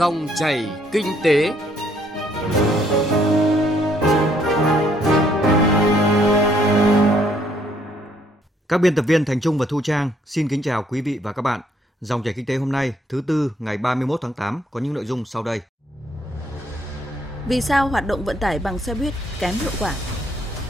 Dòng chảy kinh tế. Các biên tập viên Thành Trung và Thu Trang xin kính chào quý vị và các bạn. Dòng chảy kinh tế hôm nay, thứ tư ngày 31 tháng 8 có những nội dung sau đây. Vì sao hoạt động vận tải bằng xe buýt kém hiệu quả?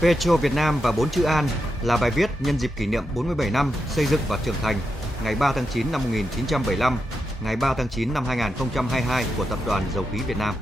Petro Việt Nam và bốn chữ An là bài viết nhân dịp kỷ niệm 47 năm xây dựng và trưởng thành ngày 3 tháng 9 năm 1975, ngày 3 tháng 9 năm 2022 của Tập đoàn Dầu khí Việt Nam.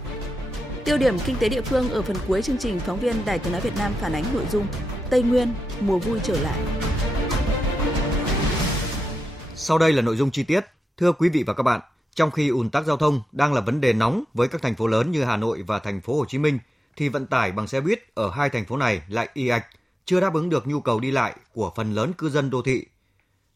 Tiêu điểm kinh tế địa phương ở phần cuối chương trình phóng viên Đài Tiếng nói Việt Nam phản ánh nội dung Tây Nguyên mùa vui trở lại. Sau đây là nội dung chi tiết. Thưa quý vị và các bạn, trong khi ùn tắc giao thông đang là vấn đề nóng với các thành phố lớn như Hà Nội và thành phố Hồ Chí Minh, thì vận tải bằng xe buýt ở hai thành phố này lại y ạch, chưa đáp ứng được nhu cầu đi lại của phần lớn cư dân đô thị.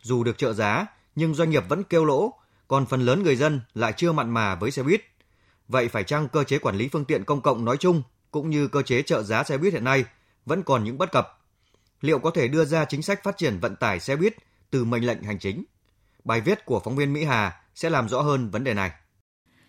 Dù được trợ giá, nhưng doanh nghiệp vẫn kêu lỗ, còn phần lớn người dân lại chưa mặn mà với xe buýt. Vậy phải chăng cơ chế quản lý phương tiện công cộng nói chung cũng như cơ chế trợ giá xe buýt hiện nay vẫn còn những bất cập? Liệu có thể đưa ra chính sách phát triển vận tải xe buýt từ mệnh lệnh hành chính? Bài viết của phóng viên Mỹ Hà sẽ làm rõ hơn vấn đề này.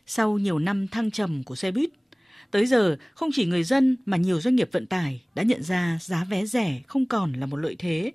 Sau nhiều năm thăng trầm của xe buýt, tới giờ không chỉ người dân mà nhiều doanh nghiệp vận tải đã nhận ra giá vé rẻ không còn là một lợi thế.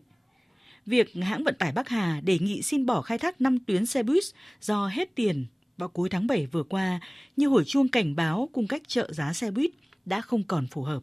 Việc hãng vận tải Bắc Hà đề nghị xin bỏ khai thác 5 tuyến xe buýt do hết tiền vào cuối tháng 7 vừa qua như hồi chuông cảnh báo cung cách trợ giá xe buýt đã không còn phù hợp.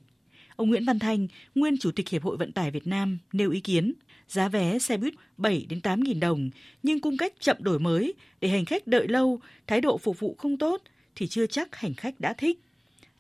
Ông Nguyễn Văn Thanh, nguyên chủ tịch Hiệp hội Vận tải Việt Nam nêu ý kiến giá vé xe buýt 7 đến 8 nghìn đồng nhưng cung cách chậm đổi mới để hành khách đợi lâu, thái độ phục vụ không tốt thì chưa chắc hành khách đã thích.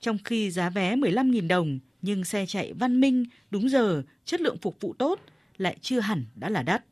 Trong khi giá vé 15 nghìn đồng nhưng xe chạy văn minh, đúng giờ, chất lượng phục vụ tốt lại chưa hẳn đã là đắt.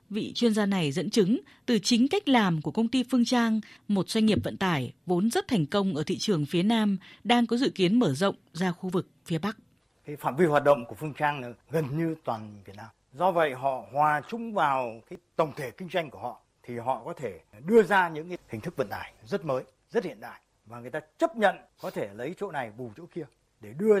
Vị chuyên gia này dẫn chứng từ chính cách làm của công ty Phương Trang, một doanh nghiệp vận tải vốn rất thành công ở thị trường phía Nam, đang có dự kiến mở rộng ra khu vực phía Bắc. Cái phạm vi hoạt động của Phương Trang là gần như toàn Việt Nam. Do vậy họ hòa chung vào cái tổng thể kinh doanh của họ thì họ có thể đưa ra những cái hình thức vận tải rất mới, rất hiện đại và người ta chấp nhận có thể lấy chỗ này bù chỗ kia để đưa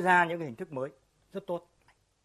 ra những cái hình thức mới rất tốt.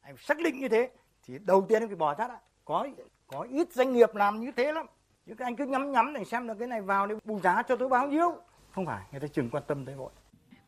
Anh xác định như thế thì đầu tiên anh phải bỏ ra đã. Có có ít doanh nghiệp làm như thế lắm. Chứ anh cứ nhắm nhắm để xem là cái này vào để bù giá cho tôi bao nhiêu. Không phải, người ta chừng quan tâm tới vội.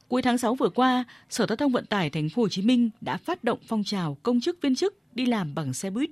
Cuối tháng 6 vừa qua, Sở Giao thông Vận tải Thành phố Hồ Chí Minh đã phát động phong trào công chức viên chức đi làm bằng xe buýt.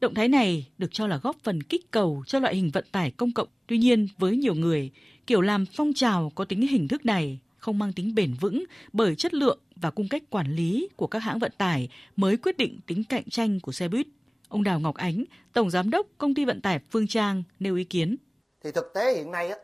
Động thái này được cho là góp phần kích cầu cho loại hình vận tải công cộng. Tuy nhiên, với nhiều người, kiểu làm phong trào có tính hình thức này không mang tính bền vững bởi chất lượng và cung cách quản lý của các hãng vận tải mới quyết định tính cạnh tranh của xe buýt. Ông Đào Ngọc Ánh, Tổng Giám đốc Công ty Vận tải Phương Trang nêu ý kiến. Thì thực tế hiện nay á,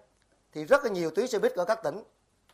thì rất là nhiều tuyến xe buýt ở các tỉnh,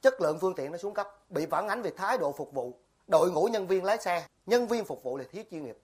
chất lượng phương tiện nó xuống cấp, bị phản ánh về thái độ phục vụ, đội ngũ nhân viên lái xe, nhân viên phục vụ là thiếu chuyên nghiệp,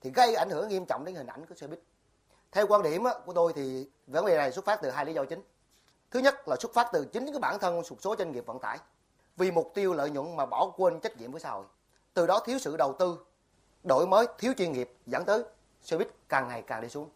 thì gây ảnh hưởng nghiêm trọng đến hình ảnh của xe buýt. Theo quan điểm của tôi thì vấn đề này xuất phát từ hai lý do chính. Thứ nhất là xuất phát từ chính cái bản thân một số doanh nghiệp vận tải vì mục tiêu lợi nhuận mà bỏ quên trách nhiệm với xã hội. Từ đó thiếu sự đầu tư, đổi mới, thiếu chuyên nghiệp dẫn tới xe buýt càng ngày càng đi xuống.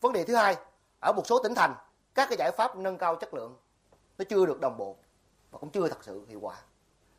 Vấn đề thứ hai, ở một số tỉnh thành, các cái giải pháp nâng cao chất lượng nó chưa được đồng bộ và cũng chưa thật sự hiệu quả.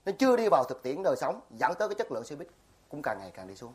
Nó chưa đi vào thực tiễn đời sống dẫn tới cái chất lượng xe buýt cũng càng ngày càng đi xuống.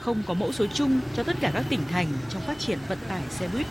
Không có mẫu số chung cho tất cả các tỉnh thành trong phát triển vận tải xe buýt.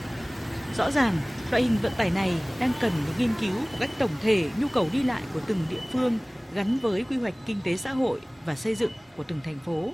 Rõ ràng, loại hình vận tải này đang cần được nghiên cứu một cách tổng thể nhu cầu đi lại của từng địa phương gắn với quy hoạch kinh tế xã hội và xây dựng của từng thành phố.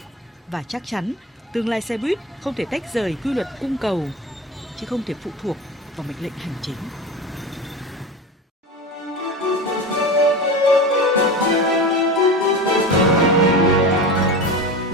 Và chắc chắn, tương lai xe buýt không thể tách rời quy luật cung cầu, chứ không thể phụ thuộc vào mệnh lệnh hành chính.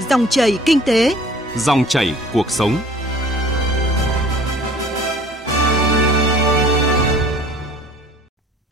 Dòng chảy kinh tế, dòng chảy cuộc sống.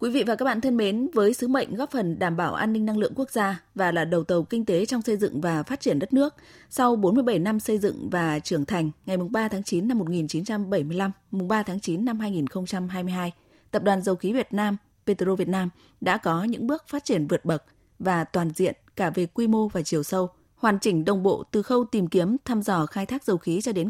Quý vị và các bạn thân mến, với sứ mệnh góp phần đảm bảo an ninh năng lượng quốc gia và là đầu tàu kinh tế trong xây dựng và phát triển đất nước, sau 47 năm xây dựng và trưởng thành, ngày 3 tháng 9 năm 1975, mùng 3 tháng 9 năm 2022, Tập đoàn Dầu khí Việt Nam, Petro Việt Nam đã có những bước phát triển vượt bậc và toàn diện cả về quy mô và chiều sâu, hoàn chỉnh đồng bộ từ khâu tìm kiếm, thăm dò khai thác dầu khí cho đến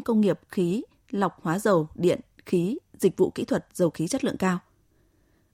công nghiệp khí, lọc hóa dầu, điện, khí, dịch vụ kỹ thuật dầu khí chất lượng cao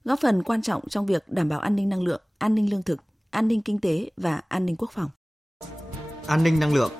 góp phần quan trọng trong việc đảm bảo an ninh năng lượng, an ninh lương thực, an ninh kinh tế và an ninh quốc phòng. An ninh năng lượng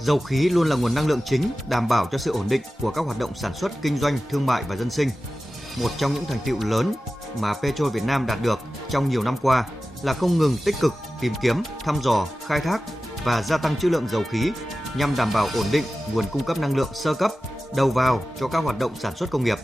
Dầu khí luôn là nguồn năng lượng chính đảm bảo cho sự ổn định của các hoạt động sản xuất, kinh doanh, thương mại và dân sinh. một trong những thành tựu lớn mà Petro Việt Nam đạt được trong nhiều năm qua là không ngừng tích cực tìm kiếm, thăm dò, khai thác và gia tăng trữ lượng dầu khí nhằm đảm bảo ổn định nguồn cung cấp năng lượng sơ cấp đầu vào cho các hoạt động sản xuất công nghiệp.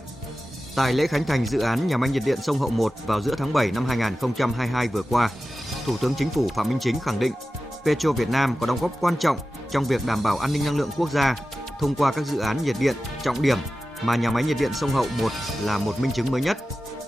Tại lễ khánh thành dự án nhà máy nhiệt điện sông Hậu 1 vào giữa tháng 7 năm 2022 vừa qua, Thủ tướng Chính phủ Phạm Minh Chính khẳng định Petro Việt Nam có đóng góp quan trọng trong việc đảm bảo an ninh năng lượng quốc gia thông qua các dự án nhiệt điện trọng điểm mà nhà máy nhiệt điện sông Hậu 1 là một minh chứng mới nhất,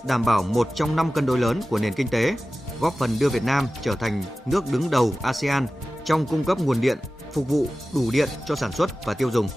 đảm bảo một trong năm cân đối lớn của nền kinh tế, góp phần đưa Việt Nam trở thành nước đứng đầu ASEAN trong cung cấp nguồn điện phục vụ đủ điện cho sản xuất và tiêu dùng.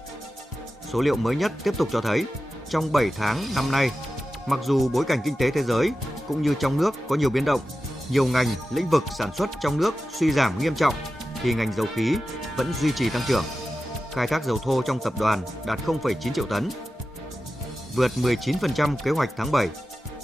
Số liệu mới nhất tiếp tục cho thấy, trong 7 tháng năm nay, mặc dù bối cảnh kinh tế thế giới cũng như trong nước có nhiều biến động, nhiều ngành, lĩnh vực sản xuất trong nước suy giảm nghiêm trọng thì ngành dầu khí vẫn duy trì tăng trưởng. Khai thác dầu thô trong tập đoàn đạt 0,9 triệu tấn, vượt 19% kế hoạch tháng 7.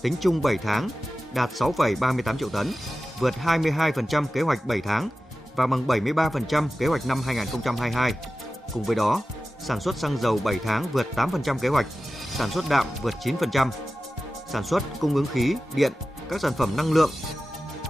Tính chung 7 tháng đạt 6,38 triệu tấn, vượt 22% kế hoạch 7 tháng và bằng 73% kế hoạch năm 2022. Cùng với đó, sản xuất xăng dầu 7 tháng vượt 8% kế hoạch, sản xuất đạm vượt 9%. Sản xuất cung ứng khí, điện, các sản phẩm năng lượng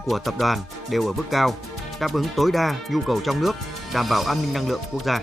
của tập đoàn đều ở mức cao, đáp ứng tối đa nhu cầu trong nước, đảm bảo an ninh năng lượng quốc gia.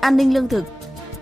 An ninh lương thực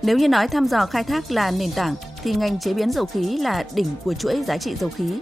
Nếu như nói thăm dò khai thác là nền tảng, thì ngành chế biến dầu khí là đỉnh của chuỗi giá trị dầu khí.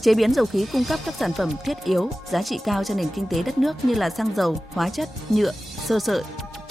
Chế biến dầu khí cung cấp các sản phẩm thiết yếu, giá trị cao cho nền kinh tế đất nước như là xăng dầu, hóa chất, nhựa, sơ sợi.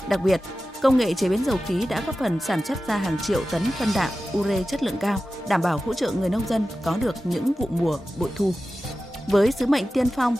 Đặc biệt, công nghệ chế biến dầu khí đã góp phần sản xuất ra hàng triệu tấn phân đạm ure chất lượng cao, đảm bảo hỗ trợ người nông dân có được những vụ mùa bội thu. Với sứ mệnh tiên phong,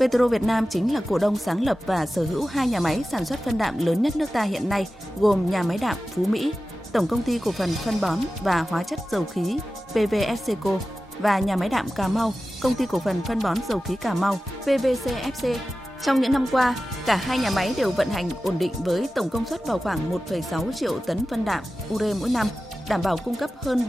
Petro Việt Nam chính là cổ đông sáng lập và sở hữu hai nhà máy sản xuất phân đạm lớn nhất nước ta hiện nay, gồm nhà máy đạm Phú Mỹ, Tổng công ty cổ phần phân bón và hóa chất dầu khí PVSCO và nhà máy đạm Cà Mau, công ty cổ phần phân bón dầu khí Cà Mau PVCFC. Trong những năm qua, cả hai nhà máy đều vận hành ổn định với tổng công suất vào khoảng 1,6 triệu tấn phân đạm ure mỗi năm, đảm bảo cung cấp hơn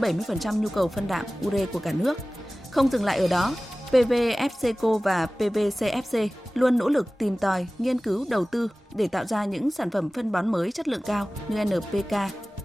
70% nhu cầu phân đạm ure của cả nước. Không dừng lại ở đó, PVFCO và PVCFC luôn nỗ lực tìm tòi, nghiên cứu, đầu tư để tạo ra những sản phẩm phân bón mới chất lượng cao như NPK,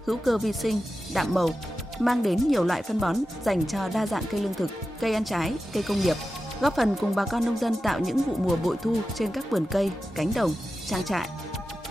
hữu cơ vi sinh, đạm màu, mang đến nhiều loại phân bón dành cho đa dạng cây lương thực, cây ăn trái, cây công nghiệp, góp phần cùng bà con nông dân tạo những vụ mùa bội thu trên các vườn cây, cánh đồng, trang trại.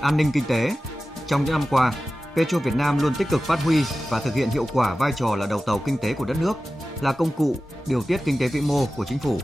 An ninh kinh tế Trong những năm qua, Petro Việt Nam luôn tích cực phát huy và thực hiện hiệu quả vai trò là đầu tàu kinh tế của đất nước, là công cụ điều tiết kinh tế vĩ mô của chính phủ.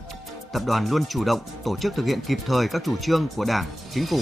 Tập đoàn luôn chủ động tổ chức thực hiện kịp thời các chủ trương của Đảng, chính phủ,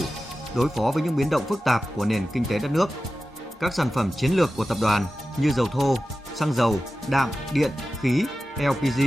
đối phó với những biến động phức tạp của nền kinh tế đất nước. Các sản phẩm chiến lược của tập đoàn như dầu thô, xăng dầu, đạm, điện, khí, LPG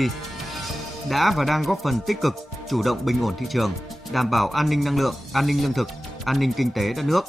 đã và đang góp phần tích cực chủ động bình ổn thị trường, đảm bảo an ninh năng lượng, an ninh lương thực, an ninh kinh tế đất nước,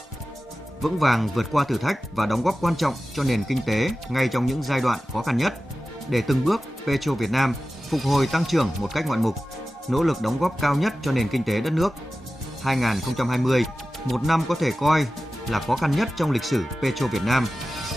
vững vàng vượt qua thử thách và đóng góp quan trọng cho nền kinh tế ngay trong những giai đoạn khó khăn nhất. Để từng bước Petro Việt Nam phục hồi tăng trưởng một cách ngoạn mục, nỗ lực đóng góp cao nhất cho nền kinh tế đất nước. 2020, một năm có thể coi là khó khăn nhất trong lịch sử Petro Việt Nam,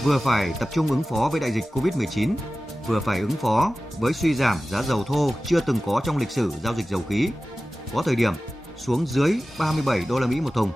vừa phải tập trung ứng phó với đại dịch Covid-19, vừa phải ứng phó với suy giảm giá dầu thô chưa từng có trong lịch sử giao dịch dầu khí. Có thời điểm xuống dưới 37 đô la Mỹ một thùng.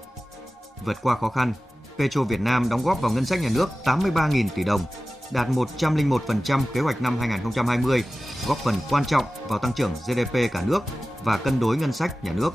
Vượt qua khó khăn, Petro Việt Nam đóng góp vào ngân sách nhà nước 83.000 tỷ đồng, đạt 101% kế hoạch năm 2020, góp phần quan trọng vào tăng trưởng GDP cả nước và cân đối ngân sách nhà nước.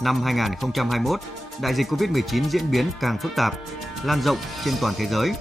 Năm 2021, đại dịch Covid-19 diễn biến càng phức tạp, lan rộng trên toàn thế giới.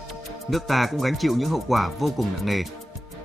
Nước ta cũng gánh chịu những hậu quả vô cùng nặng nề.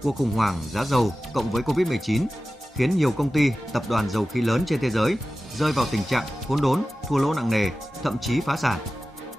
Cuộc khủng hoảng giá dầu cộng với Covid-19 khiến nhiều công ty, tập đoàn dầu khí lớn trên thế giới rơi vào tình trạng khốn đốn, thua lỗ nặng nề, thậm chí phá sản.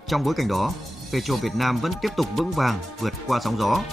Trong bối cảnh đó, Petro Việt Nam vẫn tiếp tục vững vàng vượt qua sóng gió,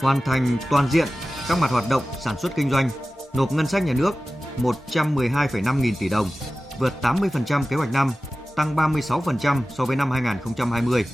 hoàn thành toàn diện các mặt hoạt động sản xuất kinh doanh, nộp ngân sách nhà nước 112,5 nghìn tỷ đồng, vượt 80% kế hoạch năm, tăng 36% so với năm 2020.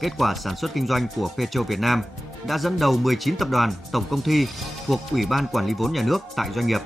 Kết quả sản xuất kinh doanh của Petro Việt Nam đã dẫn đầu 19 tập đoàn, tổng công ty thuộc Ủy ban Quản lý vốn nhà nước tại doanh nghiệp.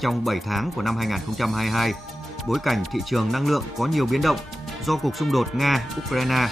Trong 7 tháng của năm 2022, bối cảnh thị trường năng lượng có nhiều biến động do cuộc xung đột Nga-Ukraine,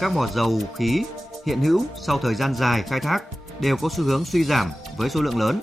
các mỏ dầu khí hiện hữu sau thời gian dài khai thác đều có xu hướng suy giảm với số lượng lớn.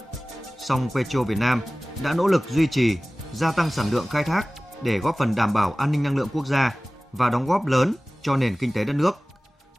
Song Petro Việt Nam đã nỗ lực duy trì, gia tăng sản lượng khai thác để góp phần đảm bảo an ninh năng lượng quốc gia và đóng góp lớn cho nền kinh tế đất nước.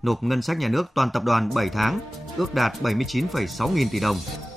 Nộp ngân sách nhà nước toàn tập đoàn 7 tháng ước đạt 79,6 nghìn tỷ đồng,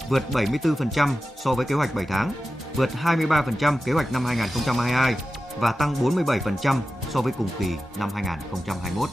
vượt 74% so với kế hoạch 7 tháng, vượt 23% kế hoạch năm 2022 và tăng 47% so với cùng kỳ năm 2021.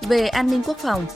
Về an ninh quốc phòng,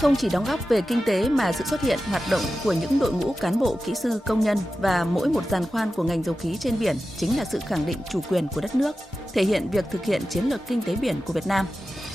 không chỉ đóng góp về kinh tế mà sự xuất hiện hoạt động của những đội ngũ cán bộ, kỹ sư, công nhân và mỗi một giàn khoan của ngành dầu khí trên biển chính là sự khẳng định chủ quyền của đất nước, thể hiện việc thực hiện chiến lược kinh tế biển của Việt Nam.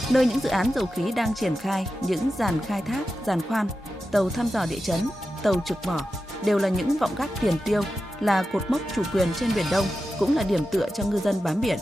Nơi những dự án dầu khí đang triển khai, những giàn khai thác, giàn khoan, tàu thăm dò địa chấn, tàu trực mỏ đều là những vọng gác tiền tiêu, là cột mốc chủ quyền trên biển Đông, cũng là điểm tựa cho ngư dân bám biển.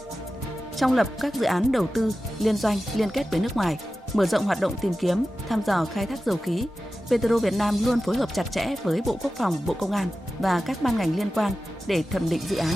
Trong lập các dự án đầu tư, liên doanh, liên kết với nước ngoài, mở rộng hoạt động tìm kiếm, thăm dò khai thác dầu khí, Petro Việt Nam luôn phối hợp chặt chẽ với Bộ Quốc phòng, Bộ Công an và các ban ngành liên quan để thẩm định dự án.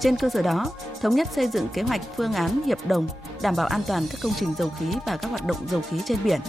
Trên cơ sở đó, thống nhất xây dựng kế hoạch phương án hiệp đồng đảm bảo an toàn các công trình dầu khí và các hoạt động dầu khí trên biển.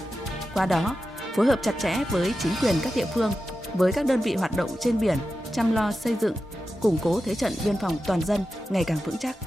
Qua đó, phối hợp chặt chẽ với chính quyền các địa phương, với các đơn vị hoạt động trên biển, chăm lo xây dựng, củng cố thế trận biên phòng toàn dân ngày càng vững chắc.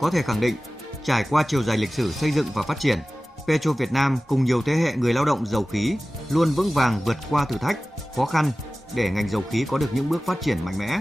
Có thể khẳng định, trải qua chiều dài lịch sử xây dựng và phát triển, Petro Việt Nam cùng nhiều thế hệ người lao động dầu khí luôn vững vàng vượt qua thử thách, khó khăn để ngành dầu khí có được những bước phát triển mạnh mẽ.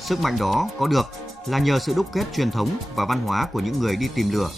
Sức mạnh đó có được là nhờ sự đúc kết truyền thống và văn hóa của những người đi tìm lửa,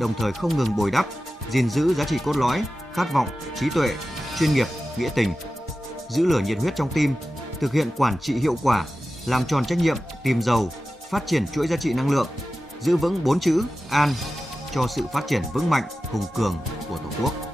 đồng thời không ngừng bồi đắp, gìn giữ giá trị cốt lõi, khát vọng, trí tuệ, chuyên nghiệp, nghĩa tình, giữ lửa nhiệt huyết trong tim, thực hiện quản trị hiệu quả, làm tròn trách nhiệm, tìm dầu, phát triển chuỗi giá trị năng lượng, giữ vững bốn chữ an cho sự phát triển vững mạnh, hùng cường của Tổ quốc.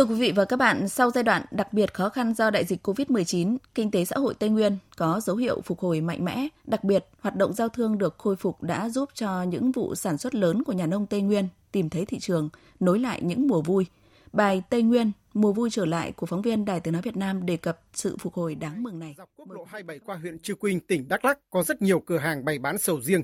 Thưa quý vị và các bạn, sau giai đoạn đặc biệt khó khăn do đại dịch COVID-19, kinh tế xã hội Tây Nguyên có dấu hiệu phục hồi mạnh mẽ. Đặc biệt, hoạt động giao thương được khôi phục đã giúp cho những vụ sản xuất lớn của nhà nông Tây Nguyên tìm thấy thị trường, nối lại những mùa vui. Bài Tây Nguyên, mùa vui trở lại của phóng viên Đài Tiếng Nói Việt Nam đề cập sự phục hồi đáng mừng này. Dọc quốc lộ 27 qua huyện Chư Quynh, tỉnh Đắk Lắk có rất nhiều cửa hàng bày bán sầu riêng.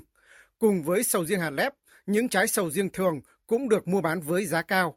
Cùng với sầu riêng Hà lép, những trái sầu riêng thường cũng được mua bán với giá cao.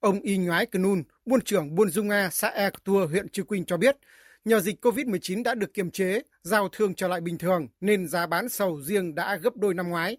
Ông Y Nhoái Cnun, buôn trưởng buôn Dung A, xã E Tua, huyện Chư Quynh cho biết, nhờ dịch COVID-19 đã được kiềm chế, giao thương trở lại bình thường nên giá bán sầu riêng đã gấp đôi năm ngoái.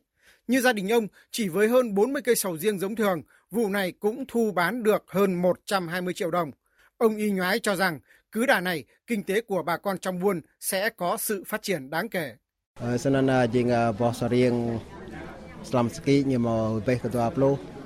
Như gia đình ông, chỉ với hơn 40 cây sầu riêng giống thường, vụ này cũng thu bán được hơn 120 triệu đồng. Ông Y Nhoái cho rằng, cứ đà này, kinh tế của bà con trong buôn sẽ có sự phát triển đáng kể.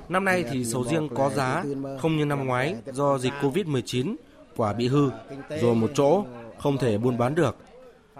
Năm nay thì sầu riêng có giá, không như năm ngoái do dịch Covid-19, quả bị hư, rồi một chỗ, không thể buôn bán được.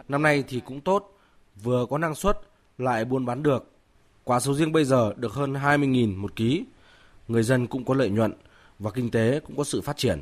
Năm nay thì cũng tốt, vừa có năng suất, lại buôn bán được. Quả sầu riêng bây giờ được hơn 20.000 một ký. Người dân cũng có lợi nhuận và kinh tế cũng có sự phát triển.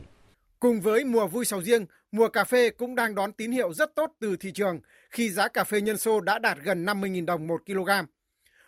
Cùng với mùa vui sầu riêng, mùa cà phê cũng đang đón tín hiệu rất tốt từ thị trường khi giá cà phê nhân sô đã đạt gần 50.000 đồng một kg.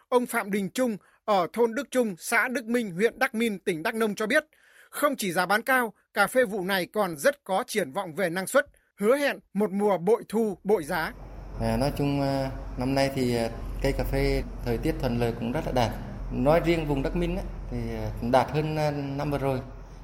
Ông Phạm Đình Trung ở thôn Đức Trung, xã Đức Minh, huyện Đắc Minh, tỉnh Đắk Nông cho biết, không chỉ giá bán cao, cà phê vụ này còn rất có triển vọng về năng suất, hứa hẹn một mùa bội thu, bội giá. À, nói chung à, năm nay thì à, cây cà phê thời tiết thuận lợi cũng rất là đạt. Nói riêng vùng Đắc Minh thì à, đạt hơn năm vừa rồi.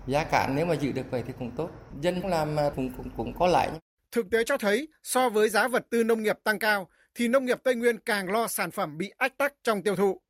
Giá cả nếu mà giữ được vậy thì cũng tốt. Dân cũng làm cũng, cũng, cũng có lại. Thực tế cho thấy, so với giá vật tư nông nghiệp tăng cao, thì nông nghiệp Tây Nguyên càng lo sản phẩm bị ách tắc trong tiêu thụ.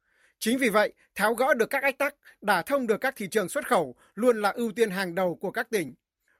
Chính vì vậy, tháo gỡ được các ách tắc, đả thông được các thị trường xuất khẩu luôn là ưu tiên hàng đầu của các tỉnh.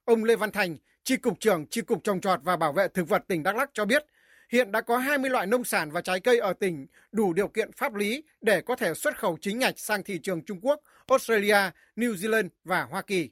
Ông Lê Văn Thành, Tri Cục trưởng Tri Cục Trồng trọt và Bảo vệ Thực vật tỉnh Đắk Lắk cho biết, hiện đã có 20 loại nông sản và trái cây ở tỉnh đủ điều kiện pháp lý để có thể xuất khẩu chính ngạch sang thị trường Trung Quốc, Australia, New Zealand và Hoa Kỳ.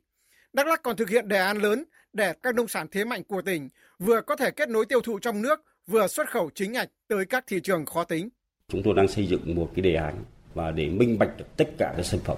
Đắk Lắk còn thực hiện đề án lớn để các nông sản thế mạnh của tỉnh vừa có thể kết nối tiêu thụ trong nước, vừa xuất khẩu chính ngạch tới các thị trường khó tính. Chúng tôi đang xây dựng một cái đề án và để minh bạch được tất cả các sản phẩm.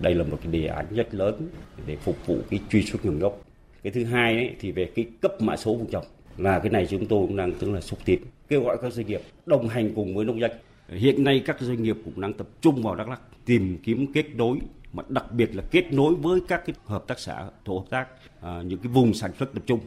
Đây là một cái đề án rất lớn để phục vụ cái truy xuất nguồn gốc. Cái thứ hai ấy, thì về cái cấp mã số vùng trồng là cái này chúng tôi cũng đang tức là xúc tiến kêu gọi các doanh nghiệp đồng hành cùng với nông dân. Hiện nay các doanh nghiệp cũng đang tập trung vào Đắk Lắk tìm kiếm kết nối mà đặc biệt là kết nối với các cái hợp tác xã, tổ hợp tác, à, những cái vùng sản xuất tập trung.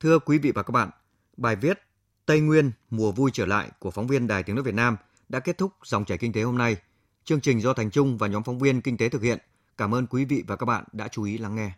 Thưa quý vị và các bạn, bài viết Tây Nguyên mùa vui trở lại của phóng viên Đài Tiếng nói Việt Nam đã kết thúc dòng chảy kinh tế hôm nay. Chương trình do Thành Trung và nhóm phóng viên kinh tế thực hiện. Cảm ơn quý vị và các bạn đã chú ý lắng nghe.